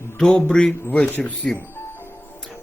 Добрий вечір всім.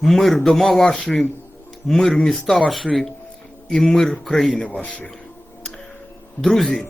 Мир дома ваші, мир міста ваші і мир країни ваші. Друзі,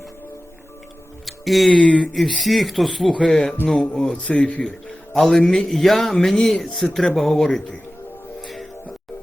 і, і всі, хто слухає ну, цей ефір. Але я, мені це треба говорити.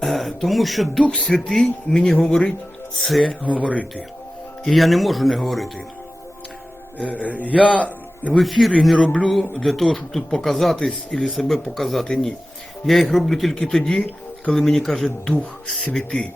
Е, Тому що Дух Святий мені говорить це говорити. І я не можу не говорити. Е, Я в ефірі не роблю для того, щоб тут показатись і себе показати. Ні. Я їх роблю тільки тоді, коли мені каже Дух Святий.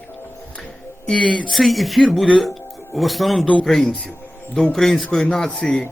І цей ефір буде в основному до українців, до української нації,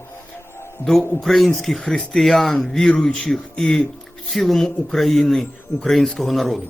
до українських християн, віруючих і в цілому України, українського народу.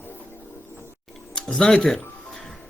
Знаєте,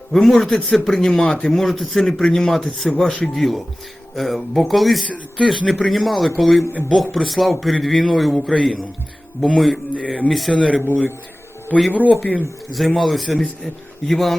ви можете це приймати, можете це не приймати, це ваше діло. Е, Бо колись теж не приймали, коли Бог прислав перед війною в Україну. Бо ми, е, місіонери, були по Європі, займалися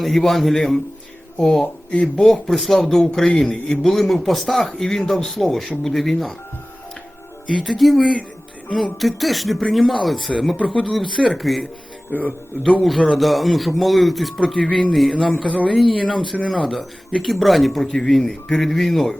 Євангелієм. О, і Бог прислав до України. І були ми в постах, і він дав слово, що буде війна. І тоді ви ну, ти теж не приймали це. Ми приходили в церкві е, до Ужгорода, ну, щоб молитись проти війни. Нам казали, ні, ні, нам це не треба. Які брані проти війни, перед війною.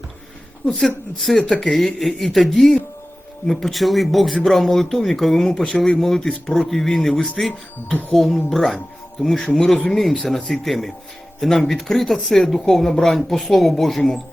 Ну, це, це таке. І, і, і тоді ми почали, Бог зібрав молитовників, і ми почали молитись проти війни, вести духовну брань. Тому що ми розуміємося на цій темі. І нам відкрита це духовна брань по Слову Божому.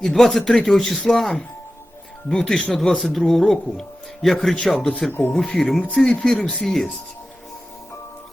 І 23 числа 2022 року я кричав до церков в ефірі. Ми ці ефіри всі є.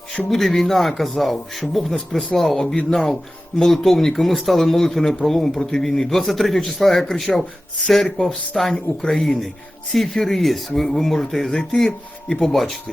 Що буде війна, казав, що Бог нас прислав, об'єднав молитовники, ми стали молитвеною проломом проти війни. 23 числа я кричав Церква, встань України. Ці ефіри є, ви, ви можете зайти і побачити.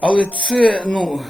Але це, ну,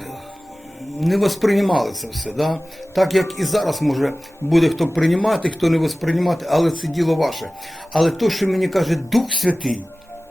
не восприймали це все. Да? Так як і зараз може буде хто приймати, хто не восприймати, але це діло ваше. Але то, що мені каже Дух Святий,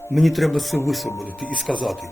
мені треба це висвободити і сказати.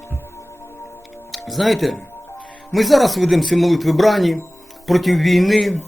Знаєте, ми зараз ведемо ці молитви брані проти війни,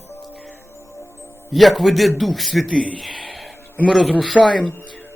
як веде Дух Святий. Ми розрушаємо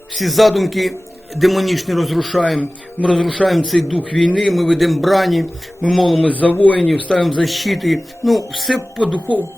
всі задумки демонічні розрушаємо. Ми розрушаємо цей дух війни, ми ведемо брані, ми молимось за воїнів, ставимо защити. Ну, все по духов...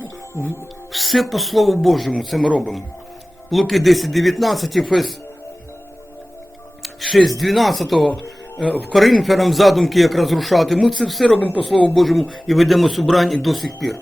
все по Слову Божому це ми робимо. Луки 10, 19, Ефес 6, 12, е, в Коринфянам задумки, як розрушати. Ми це все робимо по Слову Божому і ведемо цю брань і до сих пір.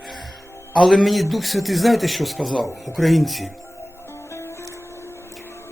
Але мені Дух Святий, знаєте, що сказав, українці?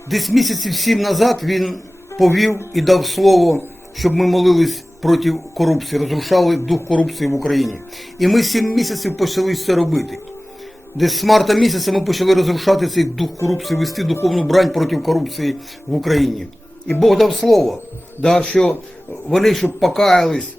Десь місяців сім назад він повів і дав слово, щоб ми молились проти корупції, розрушали дух корупції в Україні. І ми сім місяців почали це робити. Десь з марта місяця ми почали розрушати цей дух корупції, вести духовну брань проти корупції в Україні. І Бог дав слово, да, що вони, щоб покаялись,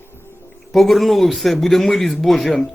повернули все, буде милість Божа,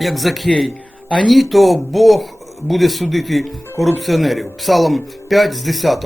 як Закей. А ні, то Бог буде судити корупціонерів. Псалом 5 з 10.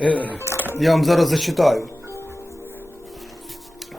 Е, Я вам зараз зачитаю.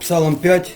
Псалом 5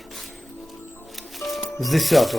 з 10.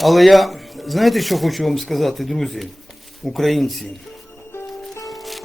Але я, знаєте, що хочу вам сказати, друзі, українці?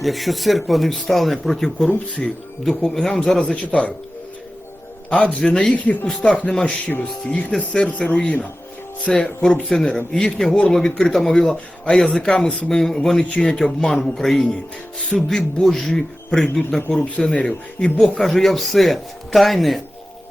Якщо церква не встане проти корупції, духов... я вам зараз зачитаю. Адже на їхніх устах нема щирості, їхнє серце руїна. Це корупціонерам. І їхнє горло відкрита могила, а язиками своїми вони чинять обман в Україні. Суди Божі прийдуть на корупціонерів. І Бог каже, я все тайне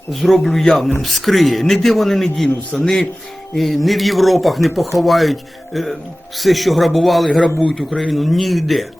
зроблю явним, скриє. Ніде вони не дінуться, ні, ні в Європах не поховають е, все, що грабували, грабують Україну, ніде.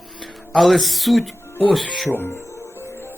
Але суть ось в чому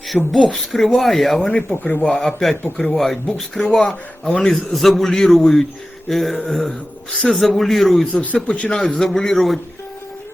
що Бог скриває, а вони покривають, опять покривають. Бог скрива, а вони завулірують, е, е, все завулірується, все починають завулірувати.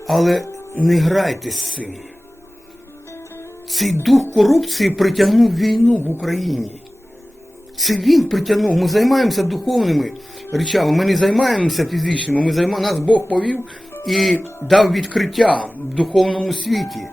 Але не грайте з цим. Цей дух корупції притягнув війну в Україні. Це він притягнув. Ми займаємося духовними речами. Ми не займаємося фізичними. Ми займа... Нас Бог повів і дав відкриття в духовному світі.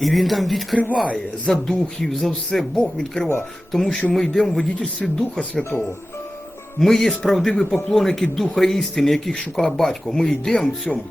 І він нам відкриває за духів, за все. Бог відкриває. Тому що ми йдемо в водительстві Духа Святого. Ми є справдиві поклонники Духа істини, яких шукає батько. Ми йдемо в цьому.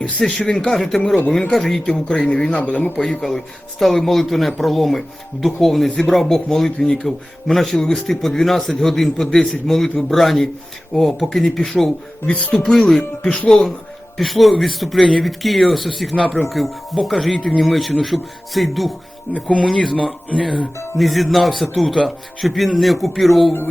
І все, що він каже, те ми робимо. Він каже, їдьте в Україну, війна буде. Ми поїхали, стали молитвені проломи в духовне, зібрав Бог молитвенників. Ми почали вести по 12 годин, по 10 молитви брані. О, поки не пішов, відступили, пішло. Пішло відступлення від Києва з усіх напрямків, Бог каже, їдьте в Німеччину, щоб цей дух комунізму не, не з'єднався тут, щоб він не окупував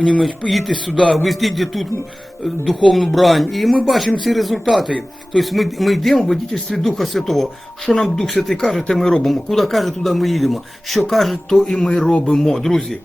Німеччину. Їдьте сюди, везіть тут е, духовну брань. І ми бачимо ці результати. Тобто ми, ми йдемо в водительстві Духа Святого. Що нам Дух Святий каже, те ми робимо. Куди каже, туди ми їдемо. Що каже, то і ми робимо, друзі.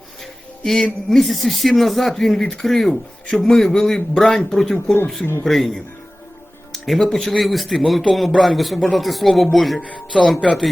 І місяців сім назад він відкрив, щоб ми вели брань проти корупції в Україні. І ми почали вести. Молитовну брань, висвобождати Слово Боже, Псалом 5,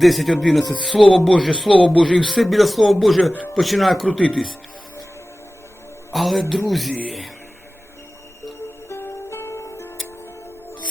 10-11, Слово Боже, Слово Боже, і все біля Слова Боже починає крутитись. Але, друзі,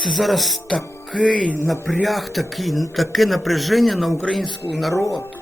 це зараз такий напряг, такий, таке напряження на український народ,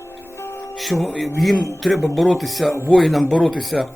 що їм треба боротися, воїнам боротися,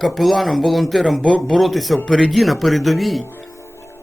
капеланам, волонтерам боротися впереді, на передовій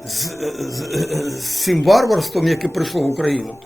з, з, з цим варварством, яке прийшло в Україну.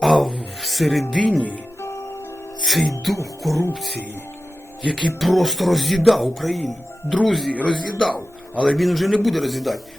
А всередині цей дух корупції, який просто роз'їдав Україну. Друзі, роз'їдав, але він вже не буде роз'їдати.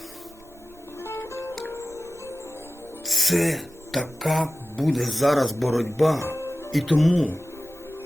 Це така буде зараз боротьба. І тому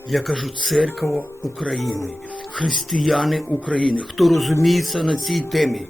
я кажу церква України, християни України, хто розуміється на цій темі,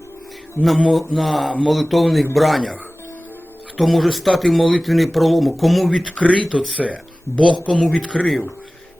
на, мо- на молитовних бранях, хто може стати в молитвений пролому, кому відкрито це, Бог кому відкрив.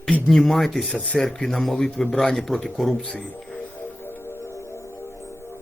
Піднімайтеся церкві на молитви брані проти корупції.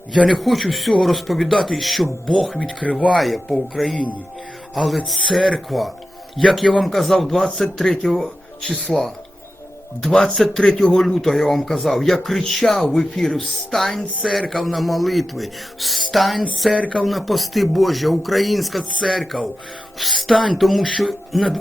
Я не хочу всього розповідати, що Бог відкриває по Україні, але церква, як я вам казав 23 числа, 23 лютого я вам казав, я кричав в ефірі: Встань, церкав на молитви, встань, церкав на пости Божі, українська церква, встань, тому що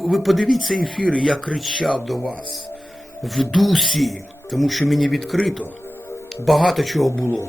ви подивіться ефіри, я кричав до вас в дусі, тому що мені відкрито. Багато чого було.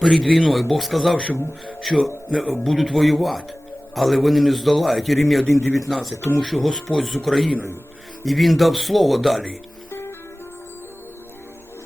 Перед війною Бог сказав, що, що будуть воювати, але вони не здолають. Єремія 1.19, тому що Господь з Україною. І він дав слово далі.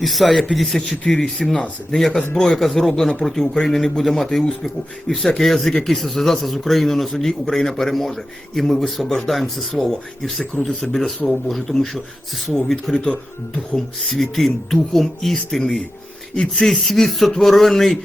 Ісая 54.17. Ніяка зброя, яка зроблена проти України, не буде мати успіху. І всякий язик, який создався з Україною на суді, Україна переможе. І ми висвобождаємо це слово. І все крутиться біля Слова Божого, тому що це слово відкрито Духом Святим, Духом істини. І цей світ сотворений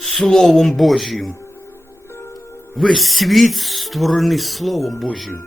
Словом Божим. Весь світ створений Словом Божим.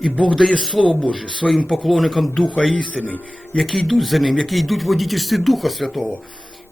І Бог дає Слово Боже своїм поклонникам Духа істини, які йдуть за ним, які йдуть в водительстві Духа Святого.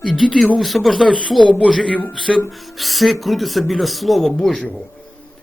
І діти його висвобождають Слово Боже, і все, все крутиться біля Слова Божого.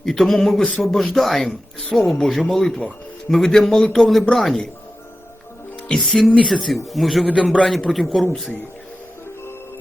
І тому ми висвобождаємо Слово Боже в молитвах. Ми ведемо молитовні брані. І сім місяців ми вже ведемо брані проти корупції.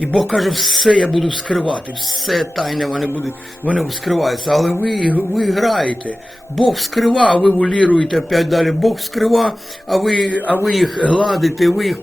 І Бог каже, все я буду вскривати, все тайне вони будуть, вони вскриваються. Але ви, ви граєте. Бог вскрива, а ви вуліруєте опять далі. Бог вскрива, а ви, а ви їх гладите, ви їх.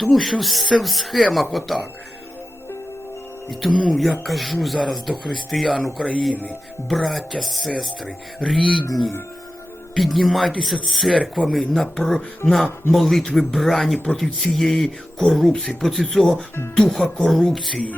Тому що все в схемах отак. І тому я кажу зараз до християн України, браття, сестри, рідні. Піднімайтеся церквами на, на молитви брані проти цієї корупції, проти цього духа корупції.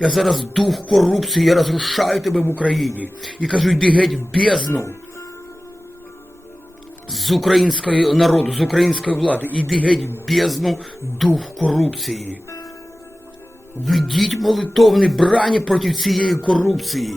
Я зараз дух корупції, я розрушаю тебе в Україні і кажу, йди геть в бездну з українського народу, з української влади, іди геть в бездну дух корупції. Ведіть молитовні брані проти цієї корупції.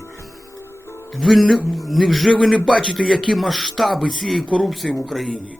Ви не, невже ви не бачите, які масштаби цієї корупції в Україні?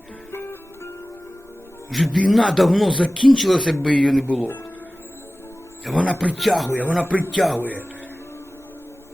Вже війна давно закінчилася, якби її не було. Та вона притягує, вона притягує.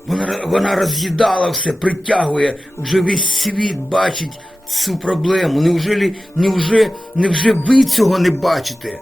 Вона, вона роз'їдала все, притягує. Вже весь світ бачить цю проблему. Невже, невже, невже ви цього не бачите?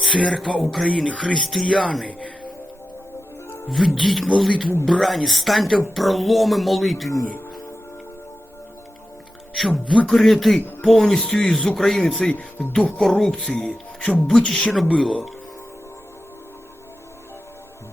Церква України, християни. Ведіть молитву брані, станьте в проломи молитвені, щоб викорінити повністю із України цей дух корупції, щоб вичищено було.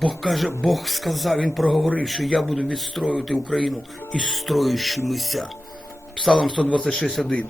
Бог каже, Бог сказав, Він проговорив, що я буду відстроювати Україну із строючимися. Псалом 126.1.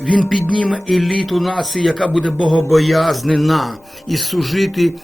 Він підніме еліту нації, яка буде богобоязнена і служити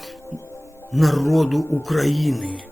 народу України.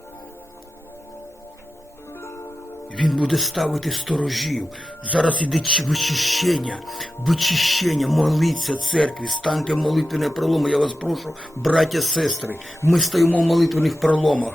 Він буде ставити сторожів. Зараз іде вичищення, вичищення, молиться церкві, станьте в молитвене проломи. Я вас прошу, браття, сестри. Ми стоїмо в молитвених проломах.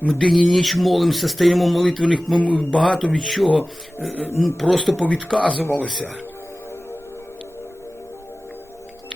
Ми день і ніч молимося, стоїмо в молитвених, ми- багато від чого е, е, ну, просто повідказувалися.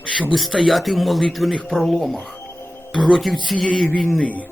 Щоб стояти в молитвених проломах проти цієї війни.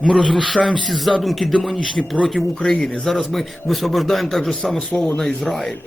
Ми розрушаємо всі задумки демонічні проти України. Зараз ми висвобождаємо так же саме слово на Ізраїль.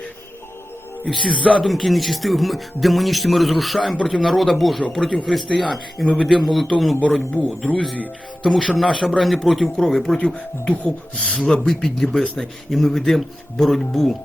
І всі задумки нечистивих ми демонічні ми розрушаємо проти народа Божого, проти християн. І ми ведемо молитовну боротьбу, друзі. Тому що наша брань не проти крові, проти духу злоби піднебесної. І ми ведемо боротьбу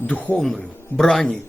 духовною, брані.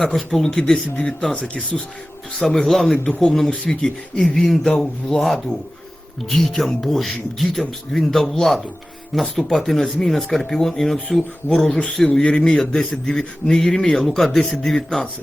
Також по Луки 10.19 Ісус саме головний в духовному світі, і Він дав владу дітям Божим, дітям Він дав владу наступати на змій, на скорпіон і на всю ворожу силу. Єремія 10.9, не Єремія, Лука 10.19.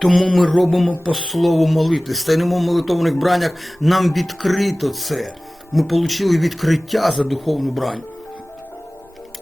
Тому ми робимо по слову молитви, стаємо в молитовних бранях, нам відкрито це. Ми отримали відкриття за духовну брань.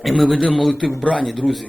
І ми ведемо молитви в брані, друзі.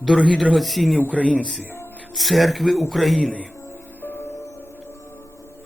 Дорогі драгоцінні українці, церкви України,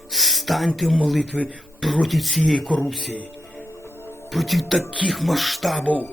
станьте в молитви проти цієї корупції, проти таких масштабів.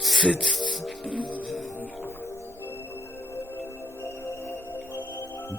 Це,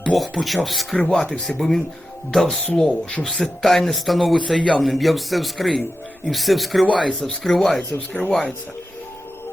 Бог почав скривати все, бо він дав слово, що все тайне становиться явним. Я все вскрию. І все вскривається, вскривається, вскривається.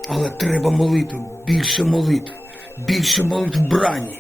Але треба молитв, більше молитв, більше молитв брані.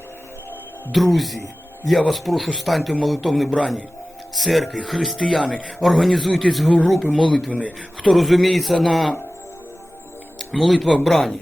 Друзі, я вас прошу, станьте в молитовній брані. Церкви, християни, організуйтесь в групи молитвені. Хто розуміється на молитвах брані.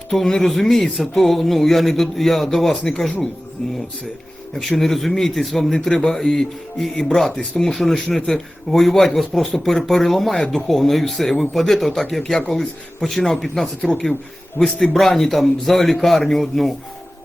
Хто не розуміється, то ну, я, не до, я до вас не кажу. Ну, це. Якщо не розумієтесь, вам не треба і, і, і братись, тому що почнете воювати, вас просто переламає духовно і все. Ви впадете, отак як я колись починав 15 років вести брані там за лікарню одну.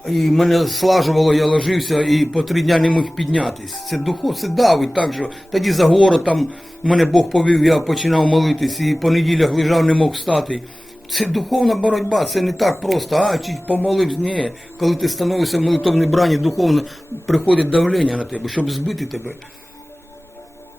І мене слажувало, я ложився і по три дня не міг піднятись. Це духов, це давить так же. Тоді за город там мене Бог повів, я починав молитись і по неділях лежав, не мог встати. Це духовна боротьба, це не так просто. А, чи помолився. Ні. Коли ти становишся в молитовній брані, духовно приходить давлення на тебе, щоб збити тебе.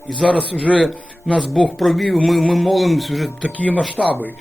І зараз вже нас Бог провів, ми, ми молимося вже такі масштаби.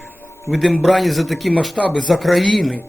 Ведемо брані за такі масштаби, за країни.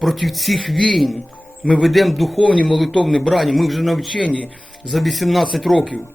Проти цих війн. Ми ведемо духовні молитовні брані, ми вже навчені за 18 років.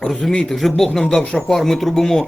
Розумієте, вже Бог нам дав шафар, ми трубимо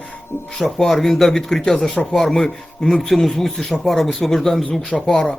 шафар, Він дав відкриття за шафар. Ми, ми в цьому звуці шафара висвобождаємо звук шафара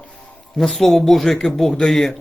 на Слово Боже, яке Бог дає.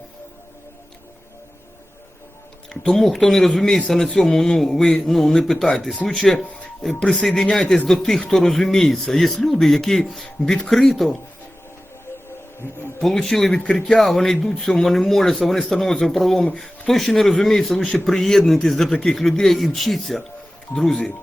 Тому, хто не розуміється на цьому, ну ви ну, не питайтесь. Лучше е, присоединяйтесь до тих, хто розуміється. Є люди, які відкрито Получили відкриття, вони йдуть в цьому, вони моляться, вони становляться в проломи. Хто ще не розуміється, лише приєднуйтесь до таких людей і вчіться, друзі.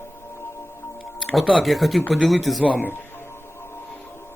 Отак я хотів поділити з вами,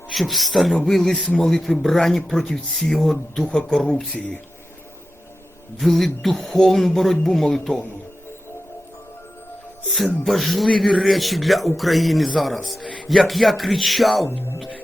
щоб встановились молитви брані проти цього духа корупції. Вели духовну боротьбу молитовну. Це важливі речі для України зараз. Як я кричав,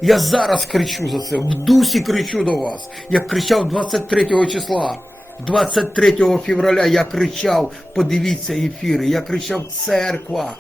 я зараз кричу за це, в дусі кричу до вас. Як кричав 23 числа, 23 февраля я кричав, подивіться ефіри, я кричав церква,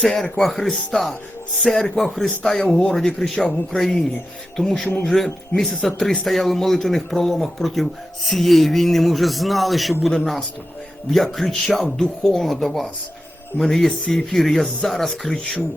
церква Христа, церква Христа, я в городі кричав в Україні. Тому що ми вже місяця три стояли в молитвених проломах проти цієї війни. Ми вже знали, що буде наступ. Я кричав духовно до вас. У мене є ці ефіри, я зараз кричу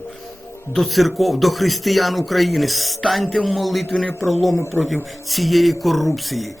до церков, до християн України. Станьте в молитвені проломи проти цієї корупції.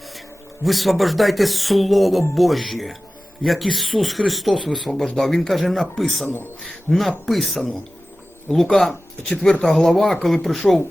Висвобождайте Слово Божє, як Ісус Христос висвобождав. Він каже, написано, написано. Лука, 4 глава, коли прийшов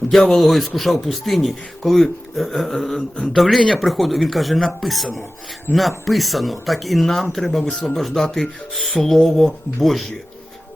Дявол його іскушав в пустині, коли е, е, е, давлення приходить, він каже, написано, написано, так і нам треба висвобождати Слово Божє.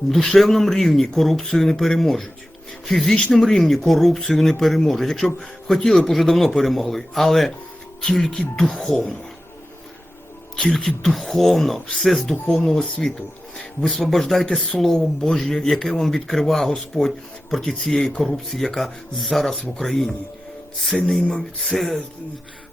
В душевному рівні корупцію не переможуть. В фізичному рівні корупцію не переможуть. Якщо б хотіли, б уже давно перемогли, але тільки духовно. Тільки духовно, все з духовного світу. Висвобождайте Слово Божє, яке вам відкриває Господь проти цієї корупції, яка зараз в Україні. Це неймовірно, це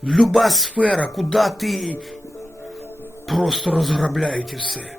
люба сфера, куди ти просто розграбляють і все.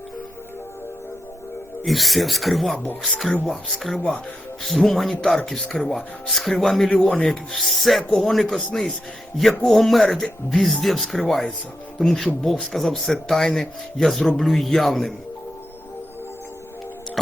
І все вскрива Бог, вскрива, вскрива, з гуманітарки вскрива, вскрива мільйони, все, кого не коснись, якого мерити, везде вскривається. Тому що Бог сказав все тайне, я зроблю явним.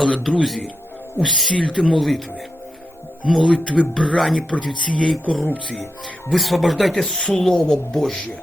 Але, друзі, усільте молитви. Молитви брані проти цієї корупції. Висвобождайте Слово Боже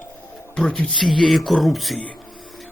проти цієї корупції.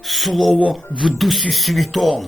Слово в дусі світом.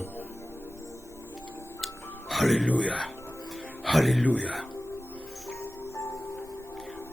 Халилюя! Халилюя!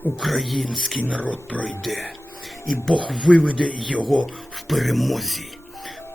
Український народ пройде, і Бог виведе його в перемозі.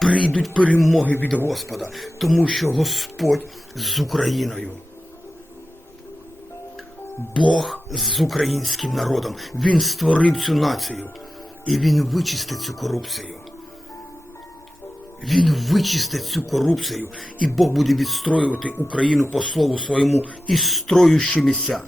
Прийдуть перемоги від Господа, тому що Господь з Україною. Бог з українським народом. Він створив цю націю. І він вичистить цю корупцію. Він вичистить цю корупцію, і Бог буде відстроювати Україну по слову своєму і строючі місця.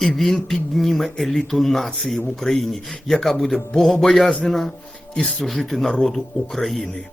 І він підніме еліту нації в Україні, яка буде богобоязнена і служити народу України.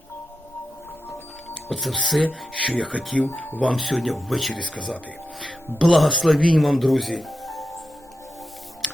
Оце все, що я хотів вам сьогодні ввечері сказати. Благословінь вам, друзі!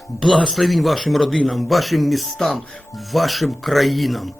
Благословінь вашим родинам, вашим містам, вашим країнам.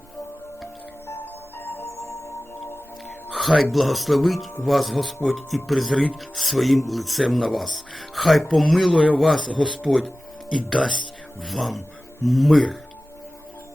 Хай благословить вас Господь і призрить своїм лицем на вас. Хай помилує вас Господь і дасть вам мир.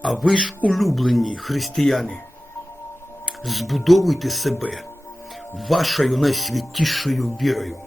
А ви ж, улюблені християни, збудовуйте себе вашою найсвятішою вірою.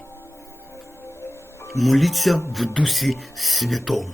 Моліться в Дусі Святом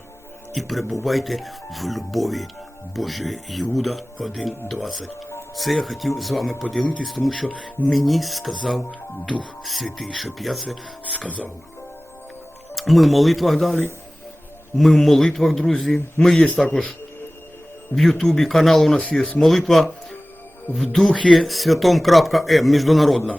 і перебувайте в любові Божої. Іуда 1.20. Це я хотів з вами поділитись, тому що мені сказав Дух Святий, щоб я це сказав. Ми в молитвах далі. Ми в молитвах, друзі. Ми є також в Ютубі, канал у нас є молитва в духі святом.м міжнародна.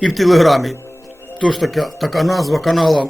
І в Телеграмі. Тож така, така назва канала.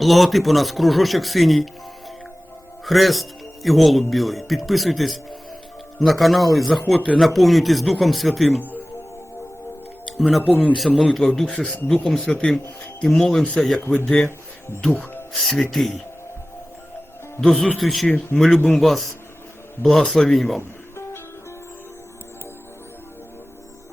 Логотип у нас кружочок синій, хрест і голуб білий. Підписуйтесь на канали, заходьте, наповнюйтесь Духом Святим. Ми наповнюємося молитвах Дух- Духом Святим і молимося, як веде Дух Святий. До зустрічі, ми любимо вас. Благословінь вам.